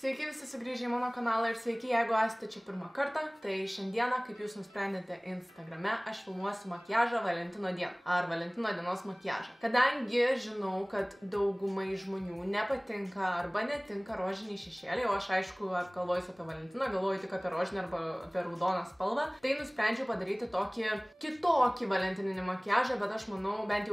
Sveiki visi sugrįžę į mano kanalą ir sveiki, jeigu esate čia pirmą kartą. Tai šiandieną, kaip jūs nusprendėte Instagrame, aš filmuosiu makiažą Valentino dieną ar Valentino dienos makiažą. Kadangi žinau, kad daugumai žmonių nepatinka arba netinka rožiniai šešėliai, o aš aišku apkalvojusiu apie Valentiną, galvoju tik apie rožinį arba apie raudoną spalvą, tai nusprendžiau padaryti tokį kitokį valentininį makiažą, bet aš manau, bent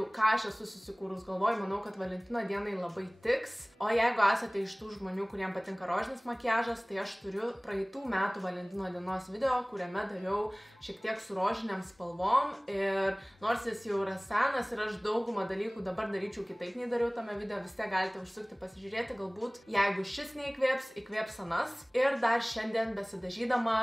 jau ką aš esu susikūrus galvoju, manau, kad Valentino dienai labai tiks. O jeigu esate iš tų žmonių, kuriems patinka rožiniai, rožinis makiažas, tai aš turiu praeitų metų Valentino dienos video, kuriame dariau šiek tiek su rožiniam spalvom ir nors jis jau yra senas ir aš daugumą dalykų dabar daryčiau kitaip nei dariau tame video, vis tiek galite užsukti pasižiūrėti, galbūt jeigu šis neįkvėps, įkvėps anas. Ir dar šiandien besidažydama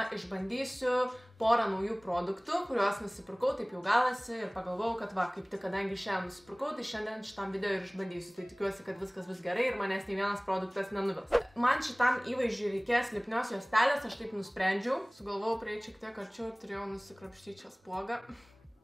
išbandysiu porą naujų produktų, kuriuos nusipirkau, taip jau galasi ir pagalvojau, kad va, kaip tik kadangi šiandien nusipirkau, tai šiandien šitam video ir išbandysiu. Tai tikiuosi, kad viskas bus gerai ir manęs nei vienas produktas nenuvils. Man šitam įvaizdžiui reikės lipnios juostelės, aš taip nusprendžiau. Sugalvojau prieiti šiek tiek arčiau ir turėjau nusikrapštyti čia spuogą.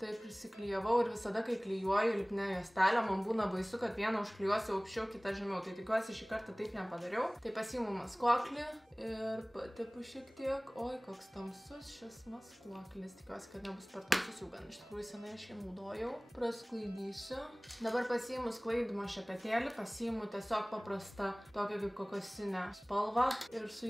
Tai prisiklyjavau ir visada, kai klyjuoju lipnę juostelę, man būna baisu, kad vieną užklyjuosiu aukščiau, kitą žemiau. Tai tikiuosi šį kartą taip nepadariau. Tai pasiimu maskuoklį ir patipu šiek tiek. Oi, koks tamsus šis maskuoklis. Tikiuosi, kad nebus per tamsus jau gan. Iš tikrųjų, senai aš jį naudojau. Prasklaidysiu. Dabar pasiimu sklaidimo šepetėlį, pasiimu tiesiog paprastą tokią kaip kokosinę spalvą ir su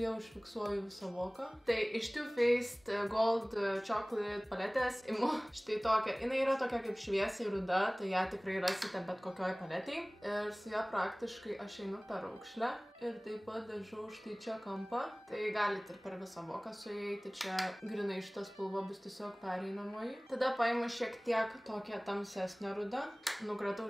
ją užfiksuoju visą voką. Tai iš Too Faced Gold Chocolate paletės imu štai tokia, jinai yra tokia kaip šviesiai ruda, tai ją tikrai rasite bet kokioj paletėj. Ir su ją praktiškai aš einu per aukšlę ir taip pat dažau štai čia kampą. Tai galite ir per visą voką sueiti, čia grinai šita spalva bus tiesiog pereinamoji. Tada paimu šiek tiek tokią tamsesnę rudą, nukratau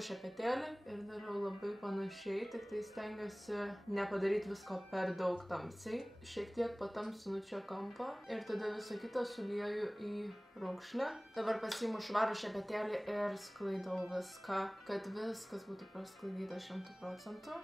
šepetėlį ir darau labai panašiai, tik tai stengiuosi nepadaryti visko per daug tamsiai. Šiek tiek patamsinu čia kampą ir tada visą kitą sulieju į raukšlę. Dabar pasiimu švarų šepetėlį ir sklaidau viską, kad viskas būtų prasklaidyta šimtų procentų.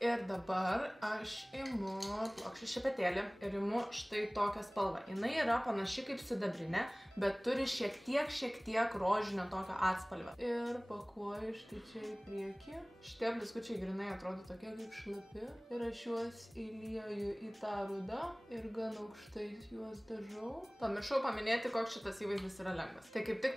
Ir dabar aš imu plokščią šepetėlį ir imu štai tokią spalvą. Jis yra panaši kaip sidabrinė, bet turi šiek tiek, šiek tiek rožinio tokio atspalvio. Ir pakuoju štai čia į priekį. Šitie bliskučiai grinai atrodo tokie kaip šlapi. Ir aš juos įlieju į tą rudą ir gan aukštai juos dažau. Pamiršau paminėti, koks šitas įvaizdis yra lengvas. Tai kaip tik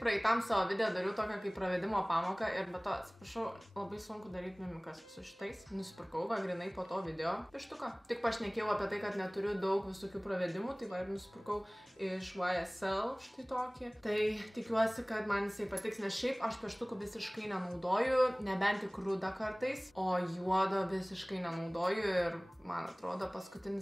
praeitam savo video dariau tokią kaip pravedimo pamoką ir be to, atsiprašau, labai sunku daryti mimikas su šitais. Nusipirkau va grinai po to video pištuką. Tik pašnekėjau apie tai, kad neturiu daug visokių pravedimų, tai va ir nusipirkau iš YSL štai tokį. Tai tikiuosi, kad man jisai patiks, nes šiaip aš pieštukų visiškai nenaudoju, nebent tik rudą kartais, o juodo visiškai nenaudoju ir man atrodo paskutinį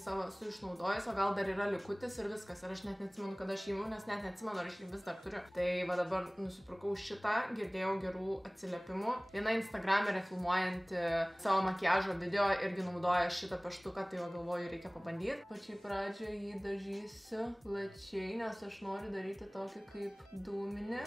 savo esu išnaudojęs, o gal dar yra likutis ir viskas. Ir aš net neatsimenu, kada aš įimu, nes net neatsimenu, ar aš jį vis dar turiu. Tai va dabar nusipirkau šitą, girdėjau gerų atsiliepimų. Viena Instagramerė filmuojanti savo makiažo video irgi naudoja šitą peštuką, tai va galvoju, reikia pabandyti. Pačiai pradžioje jį dažysiu plačiai, nes aš noriu daryti tokį kaip dūminį.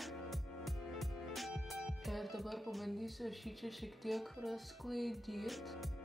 Ir dabar pabandysiu šį čia šiek tiek rasklaidyti.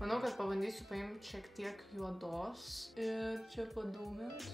Manau, kad pabandysiu paimti šiek tiek juodos ir čia padūmint.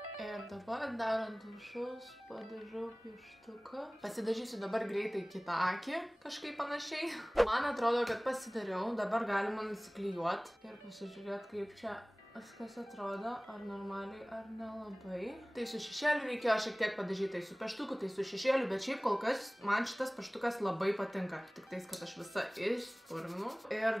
Ir dabar darant dušus padažau pieštuką. Pasidažysiu dabar greitai kitą akį, kažkaip panašiai. Man atrodo, kad pasidariau, dabar galima nusiklijuoti ir pasižiūrėti, kaip čia viskas atrodo, ar normaliai, ar nelabai. Tai su šešėliu reikėjo šiek tiek padažyti, tai su peštuku, tai su šešėliu, bet šiaip kol kas man šitas peštukas labai patinka. Tik tais, kad aš visą išspurminu. Ir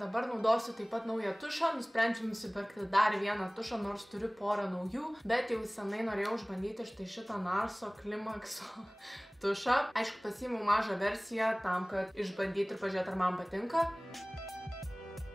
dabar naudosiu taip pat naują tušą, nusprendžiu nusipirkti dar vieną tušą, nors turiu porą naujų, bet jau senai norėjau išbandyti štai šitą Narso Klimakso tušą. Aišku, pasiimu mažą versiją tam, kad išbandyti ir pažiūrėti, ar man patinka.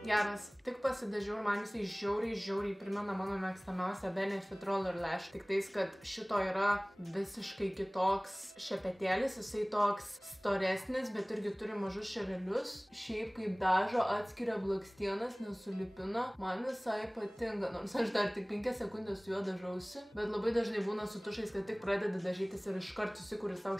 Geras, tik pasidažiau ir man jisai žiauriai, žiauriai primena mano mėgstamiausią Benefit Roller Lash. Tik tais, kad šito yra visiškai kitoks šepetėlis, jisai toks storesnis, bet irgi turi mažus šerelius. Šiaip kaip dažo atskiria blakstienas, nesulipina, man visai patinka, nors aš dar tik 5 sekundės su juo dažausi, bet labai dažnai būna su tušais, kad tik pradedi dažytis ir iškart susikuri savo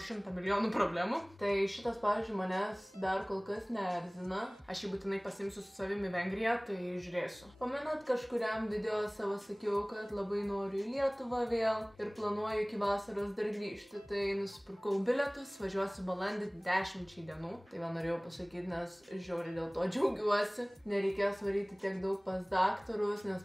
šimtą milijonų problemų. Tai šitas, pavyzdžiui, manęs dar kol kas neerzina. Aš jį būtinai pasimsiu su savimi Vengriją, tai žiūrėsiu. Pamenat, kažkuriam video savo sakiau, kad labai noriu į Lietuvą vėl ir planuoju iki vasaros dar grįžti. Tai nusipirkau bilietus, važiuosiu balandį 10 dienų. Tai va norėjau pasakyti, nes žiauriai dėl to džiaugiuosi. Nereikės varyti tiek daug pas daktarus, nes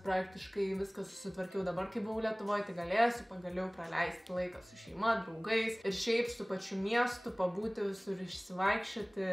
praktiškai viską susitvarkiau dabar, kai buvau Lietuvoje, tai galėsiu pagaliau praleisti laiką su šeima, draugais ir šiaip su pačiu miestu, pabūti visur išsivaikščioti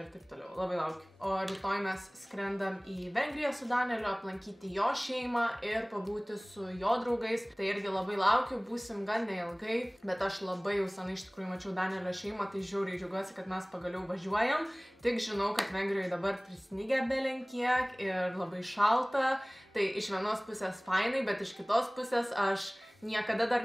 ir taip toliau. Labai laukiu. O rytoj mes skrendam į Vengriją su Danieliu, aplankyti jo šeimą ir pabūti su jo draugais. Tai irgi labai laukiu, būsim gan neilgai, bet aš labai jau senai iš tikrųjų mačiau Danielio šeimą, tai žiauriai džiaugiuosi, kad mes pagaliau važiuojam. Tik žinau, kad Vengrijoje dabar prisnygė belenkiek ir labai šalta. Tai iš vienos pusės fainai, bet iš kitos pusės aš Niekada dar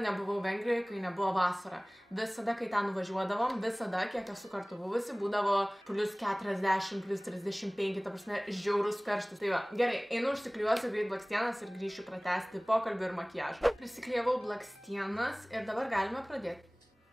nebuvau Vengrijoje, kai nebuvo vasara. Visada, kai ten nuvažiuodavom, visada, kiek esu kartu buvusi, būdavo plus 40, plus 35, ta prasme, žiaurus karštis. Tai va, gerai, einu užsiklijuosiu greit blakstienas ir grįšiu pratesti pokalbį ir makiažą. Prisiklijavau blakstienas ir dabar galime pradėti.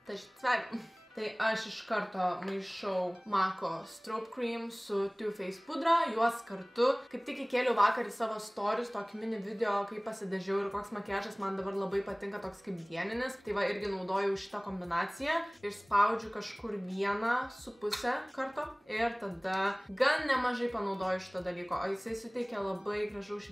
Tašyti sveikim. Tai aš iš karto maišau Mako Strobe Cream su Too Faced pudra, juos kartu. Kaip tik įkėliau vakar į savo storius tokį mini video, kaip pasidažiau ir koks makiažas man dabar labai patinka, toks kaip dieninis. Tai va irgi naudojau šitą kombinaciją ir spaudžiu kažkur vieną su pusę karto ir tada gan nemažai panaudoju šito dalyko, o jisai suteikia labai gražaus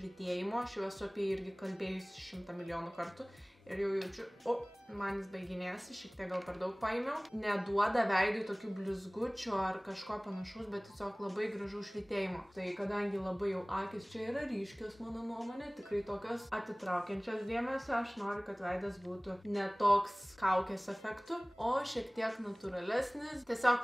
švitėjimo, aš jau esu apie jį irgi kalbėjusi šimtą milijonų kartų ir jau jaučiu, o, man jis baiginėjasi, šiek tiek gal per daug paėmiau. Neduoda veidui tokių blizgučių ar kažko panašaus, bet tiesiog labai gražų švitėjimo. Tai kadangi labai jau akis čia yra ryškios, mano nuomonė, tikrai tokios atitraukiančios dėmesio, aš noriu, kad veidas būtų netoks kaukės efektų, o šiek tiek natūralesnis, tiesiog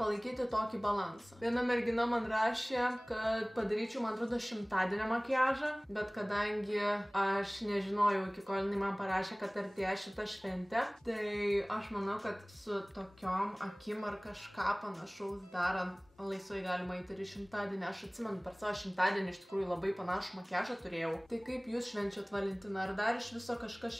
palaikyti tokį balansą. Viena mergina man rašė, kad padaryčiau, man atrodo, šimtadienio makiažą, bet kadangi aš nežinojau, iki kol jinai man parašė, kad artėja šitą šventę, tai aš manau, kad su tokiom akim ar kažką panašaus darant laisvai galima eiti ir šimtadienį. Aš atsimenu, per savo šimtadienį iš tikrųjų labai panašų makiažą turėjau. Tai kaip jūs švenčiat Valentiną, ar dar iš viso kažkas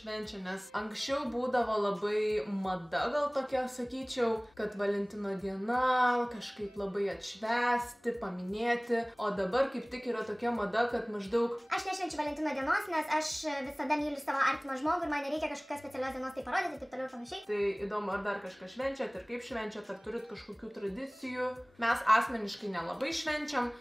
švenčia, nes anksčiau būdavo labai mada gal tokia, sakyčiau, kad Valentino diena kažkaip labai atšvesti, paminėti, o dabar kaip tik yra tokia mada, kad maždaug... Aš nešvenčiu Valentino dienos, nes aš visada myliu savo artimą žmogų ir man nereikia kažkokios specialios dienos tai parodyti ir taip toliau ir panašiai. Tai įdomu, ar dar kažką švenčiat ir kaip švenčiat, ar turit kažkokių tradicijų. Mes asmeniškai nelabai švenčiam,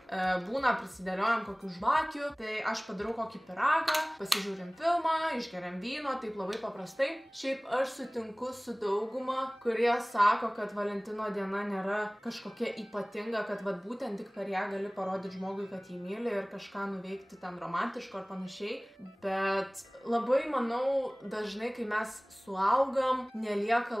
būna prisidėliojam kokių žvakių, tai aš padarau kokį piragą, pasižiūrim filmą, išgeriam vyno, taip labai paprastai. Šiaip aš sutinku su dauguma, kurie sako, kad Valentino diena nėra kažkokia ypatinga, kad vad būtent tik per ją gali parodyti žmogui, kad jį myli ir kažką nuveikti ten romantiško ar panašiai. Bet labai manau, dažnai, kai mes suaugam, nelieka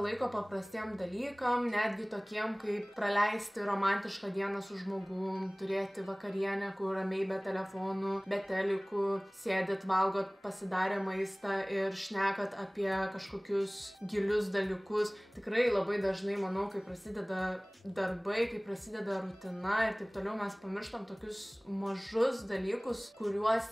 laiko paprastiem dalykam, netgi tokiem kaip praleisti romantišką dieną su žmogum, turėti vakarienę, kur ramiai be telefonų, be telikų, sėdit, valgot pasidarę maistą ir šnekat apie kažkokius gilius dalykus. Tikrai labai dažnai, manau, kai prasideda darbai, kai prasideda rutina ir taip toliau, mes pamirštam tokius mažus dalykus, kuriuos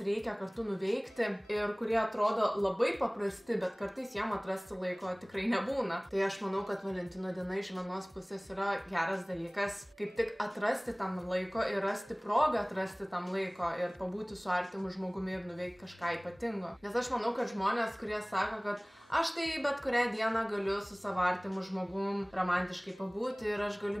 reikia kartu nuveikti ir kurie atrodo labai paprasti, bet kartais jiem atrasti laiko tikrai nebūna. Tai aš manau, kad Valentino diena iš vienos pusės yra geras dalykas, kaip tik atrasti tam laiko ir rasti progą atrasti tam laiko ir pabūti su artimu žmogumi ir nuveikti kažką ypatingo. Nes aš manau, kad žmonės, kurie sako, kad aš tai bet kurią dieną galiu su savo artimu žmogum romantiškai pabūti ir aš galiu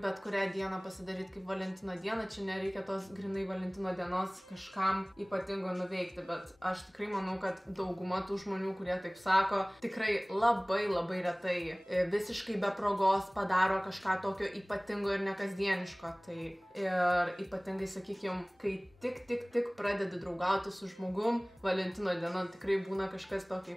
bet kurią dieną pasidaryti kaip Valentino dieną, čia nereikia tos grinai Valentino dienos kažkam ypatingo nuveikti, bet aš tikrai manau, kad dauguma tų žmonių, kurie taip sako, tikrai labai labai retai e, visiškai be progos padaro kažką tokio ypatingo ir nekasdieniško. Tai ir ypatingai, sakykime, kai tik, tik, tik pradedi draugauti su žmogum, Valentino diena tikrai būna kažkas tokio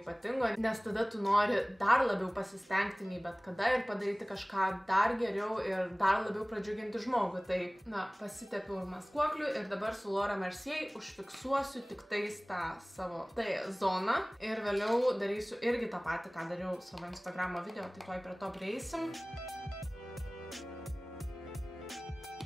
ypatingo, nes tada tu nori dar labiau pasistengti nei bet kada ir padaryti kažką dar geriau ir dar labiau pradžiuginti žmogų. Tai, na, pasitepiau ir maskuoklių ir dabar su Laura Mercier užfiksuosiu tik tais tą savo tai zoną ir vėliau darysiu irgi tą patį, ką dariau savo Instagramo video, tai tuoj prie to prieisim.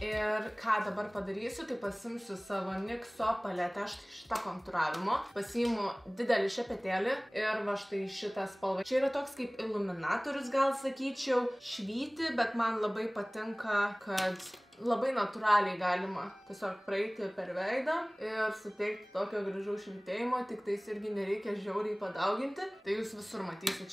Ir ką dabar padarysiu, tai pasimsiu savo NYXO paletę štai šitą kontūravimo, pasiimu didelį šepetėlį ir va štai šitą spalvą. Čia yra toks kaip iluminatorius, gal sakyčiau, švyti, bet man labai patinka, kad labai natūraliai galima tiesiog praeiti per veidą ir suteikti tokio gražaus švytėjimo, tik tais irgi nereikia žiauriai padauginti. Tai jūs visur matysit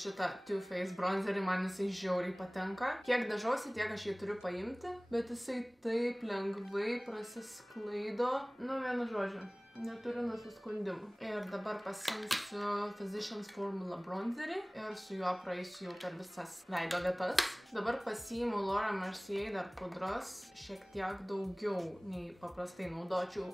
šitą Too Faced bronzerį, man jisai žiauriai patenka. Kiek dažausi, tiek aš jį turiu paimti, bet jisai taip lengvai prasisklaido. Nu, vienu žodžiu. Neturiu nusiskundimų. Ir dabar pasimsiu Physicians Formula bronzerį ir su juo praeisiu jau per visas veido vietas. Dabar pasiimu Laura Mercier dar pudros, šiek tiek daugiau nei paprastai naudočiau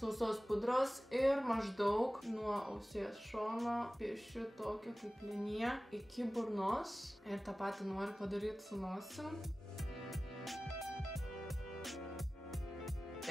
sausos pudros ir maždaug nuo ausies šono piešiu tokią kaip liniją iki burnos ir tą patį noriu padaryti su nosim.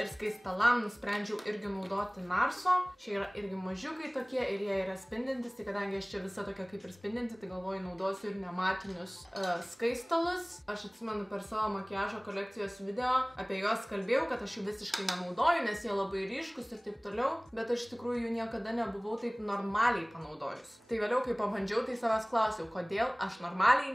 Ir skaistalam nusprendžiau irgi naudoti Narso. Čia yra irgi mažiukai tokie ir jie yra spindintis, tai kadangi aš čia visa tokia kaip ir spindinti, tai galvoju naudosiu ir nematinius uh, skaistalus. Aš atsimenu per savo makiažo kolekcijos video apie juos kalbėjau, kad aš jų visiškai nenaudoju, nes jie labai ryškus ir taip toliau, bet aš iš tikrųjų jų niekada nebuvau taip normaliai panaudojus. Tai vėliau, kai pabandžiau, tai savęs klausiau, kodėl aš normaliai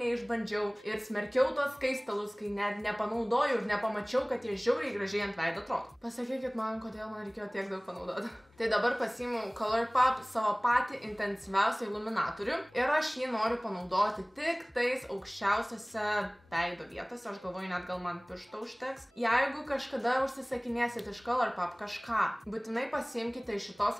neišbandžiau ir smerkiau tos skaistalus, kai net nepanaudojau ir nepamačiau, kad jie žiauriai gražiai ant veido atrodo. Pasakykit man, kodėl man reikėjo tiek daug panaudoti. Tai dabar pasiimu ColourPop savo patį intensyviausią iluminatorių ir aš jį noriu panaudoti tik tais aukščiausiose veido vietose. Aš galvoju, net gal man piršto užteks. Jeigu kažkada užsisakinėsit iš ColourPop kažką, būtinai pasiimkite iš šitos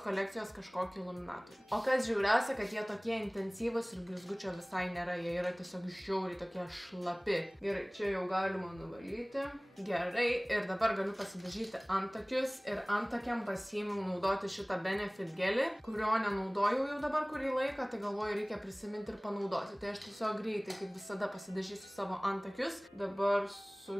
kolekcijos kažkokį iluminatorių. O kas žiauriausia, kad jie tokie intensyvūs ir blizgučio visai nėra, jie yra tiesiog žiauriai tokie šlapi. Gerai, čia jau galima nuvalyti. Gerai, ir dabar galiu pasidažyti antakius ir antakiam pasiėmiau naudoti šitą Benefit gelį, kurio nenaudojau jau dabar kurį laiką, tai galvoju reikia prisiminti ir panaudoti. Tai aš tiesiog greitai, kaip visada, pasidažysiu savo antakius. Dabar su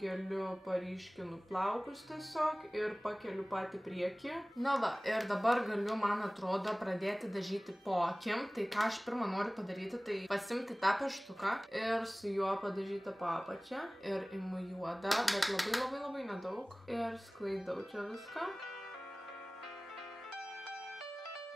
geliu paryškinu plaukus tiesiog ir pakeliu patį priekį. Na va, ir dabar galiu, man atrodo, pradėti dažyti po akim. Tai ką aš pirmą noriu padaryti, tai pasimti tą peštuką ir su juo padažyti po apačią. Ir imu juodą, bet labai labai labai nedaug. Ir sklaidau čia viską.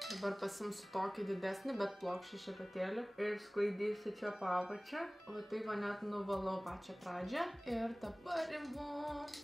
Dabar pasimsiu tokį didesnį, bet plokščią šepetėlį ir sklaidysiu čia papačią. O tai va net nuvalau pačią pradžią. Ir dabar imu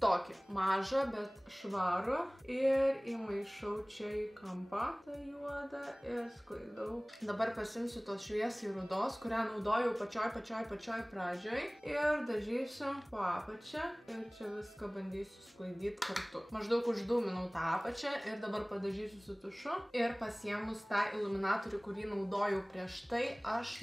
tokį mažą, bet švarų. Ir įmaišau čia į kampą tą juodą ir sklaidau. Dabar pasimsiu tos šviesiai rudos, kurią naudojau pačioj, pačioj, pačioj pradžioj. Ir dažysiu po apačią. Ir čia viską bandysiu sklaidyti kartu. Maždaug uždūminau tą apačią ir dabar padažysiu su tušu. Ir pasiemu pasiėmus tą iluminatorių, kurį naudojau prieš tai, aš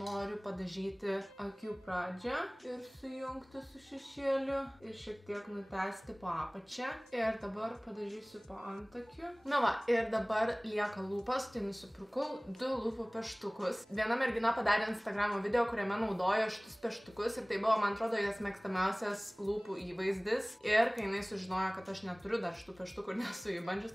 noriu padažyti akių pradžią ir sujungti su šešėliu ir šiek tiek nutesti po apačią. Ir dabar padažysiu po antakių. Na va, ir dabar lieka lūpas, tai nusipirkau du lūpų peštukus. Viena mergina padarė Instagramo video, kuriame naudojo šitus peštukus ir tai buvo, man atrodo, jos mėgstamiausias lūpų įvaizdis. Ir kai jinai sužinojo, kad aš neturiu dar šitų peštukų ir nesu įbandžius,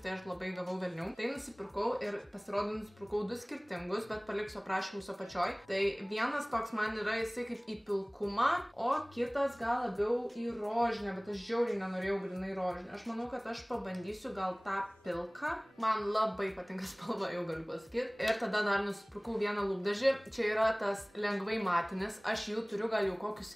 tai aš labai gavau velnių. Tai nusipirkau ir pasirodė pasirodo nusipirkau du skirtingus, bet paliksiu aprašymus apačioj. Tai vienas toks man yra jisai kaip į pilkumą, o kitas gal labiau į rožinę, bet aš žiauriai nenorėjau grinai rožinę. Aš manau, kad aš pabandysiu gal tą pilką. Man labai patinka spalva, jau galiu pasakyti. Ir tada dar nusipirkau vieną lūpdažį. Čia yra tas lengvai matinis. Aš jų turiu gal jau kokius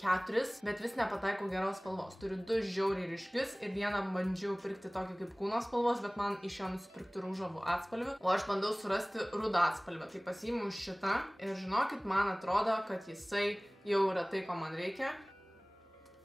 keturis, bet vis nepataikau geros spalvos. Turiu du žiauriai ryškius ir vieną bandžiau pirkti tokį kaip kūno spalvos, bet man iš jo nusipirkti rūžavų atspalvių. O aš bandau surasti rudą atspalvę. Tai pasiimu šitą ir žinokit, man atrodo, kad jisai jau yra tai, ko man reikia.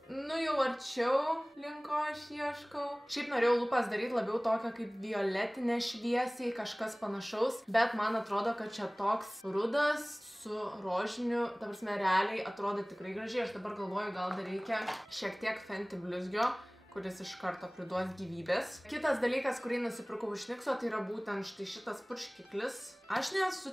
Nu jau arčiau linko aš ieškau. Šiaip norėjau lūpas daryti labiau tokią kaip violetinę šviesiai, kažkas panašaus, bet man atrodo, kad čia toks rudas su rožiniu, ta prasme, realiai atrodo tikrai gražiai. Aš dabar galvoju, gal dar reikia šiek tiek Fenty blizgio kuris iš karto priduos gyvybės. Kitas dalykas, kurį nusipirkau iš Nikso, tai yra būtent štai šitas purškiklis. Aš nesu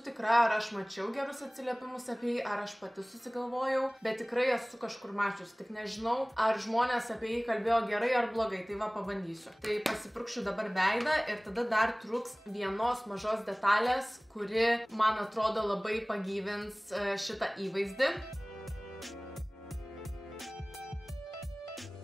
tikra, ar aš mačiau gerus atsiliepimus apie jį, ar aš pati susigalvojau, bet tikrai esu kažkur mačius, tik nežinau, ar žmonės apie jį kalbėjo gerai ar blogai, tai va pabandysiu. Tai pasipurkšiu dabar veidą ir tada dar truks vienos mažos detalės, kuri, man atrodo, labai pagyvins e, šitą įvaizdį.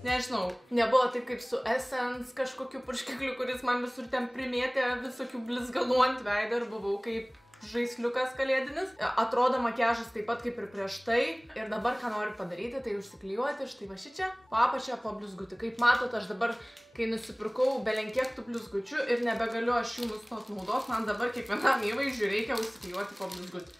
Nežinau, nebuvo taip kaip su Essence kažkokiu purškikliu, kuris man visur ten primėtė visokių blizgalų ant veidą ir buvau kaip žaisliukas kalėdinis. Atrodo makiažas taip pat kaip ir prieš tai. Ir dabar ką noriu padaryti, tai užsiklijuoti štai va šičia, papačią po blizgutį. Kaip matot, aš dabar, kai nusipirkau belenkiek tų blizgučių ir nebegaliu aš jų nustot naudos, man dabar kiekvienam įvaizdžiui reikia užsiklijuoti po blizgutį.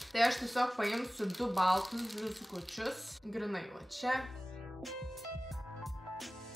Tai aš tiesiog paimsiu du baltus blizgučius, grinai va čia.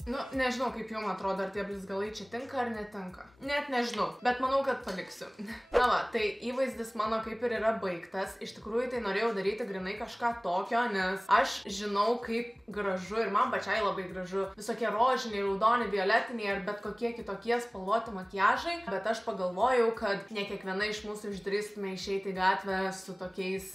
Nu, nežinau, kaip jums atrodo, ar tie blizgalai čia tinka ar netinka. Net nežinau, bet manau, kad paliksiu. Na va, tai įvaizdis mano kaip ir yra baigtas. Iš tikrųjų, tai norėjau daryti grinai kažką tokio, nes aš žinau, kaip gražu ir man pačiai labai gražu visokie rožiniai, raudoni, violetiniai ar bet kokie kitokie spalvoti makiažai. Bet aš pagalvojau, kad ne kiekviena iš mūsų išdrįstume išeiti į gatvę su tokiais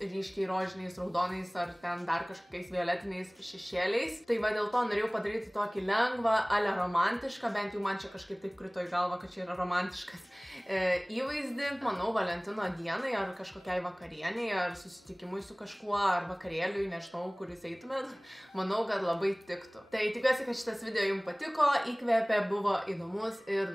ryškiai rožiniais, raudonais ar ten dar kažkokiais violetiniais šešėliais. Tai va dėl to norėjau padaryti tokį lengvą lengvą, ale romantišką, bent jau man čia kažkaip taip krito į galvą, kad čia yra romantiškas e, įvaizdį, manau, Valentino dienai ar kažkokiai vakarieniai, ar susitikimui su kažkuo, ar vakarėliui, nežinau, kuris eitumėt, manau, kad labai tiktų. Tai tikiuosi, kad šitas video jums patiko, įkvėpė, buvo įdomus ir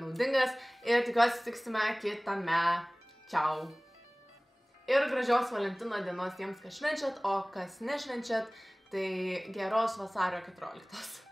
naudingas ir tikiuosi tiksime kitame. Čiau. Ir gražios Valentino dienos tiems, kas švenčiat, o kas nešvenčiat, tai geros vasario 14.